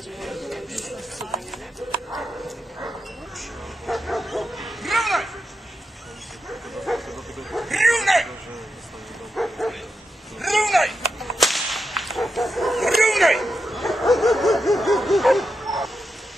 よ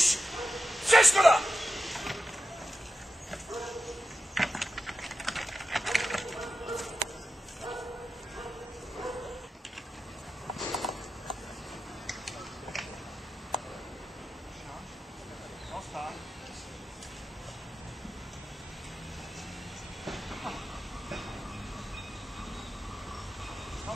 しジェシコだ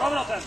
Dobra ten.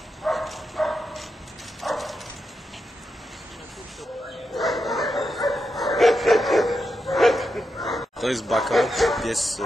To jest Baka, pies, e,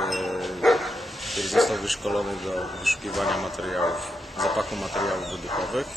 który został wyszkolony do wyszukiwania materiałów, zapachu materiałów wybuchowych.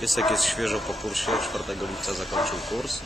Piesek jest świeżo po kursie, 4 lipca zakończył kurs.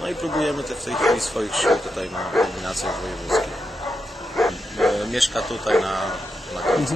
No i próbujemy te, w tej chwili swoich sił tutaj na kombinacjach wojewódzkich. E, Mieszka tutaj na, na końcu.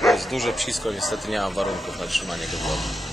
To jest duże psisko, niestety nie ma warunków na trzymanie go w domu.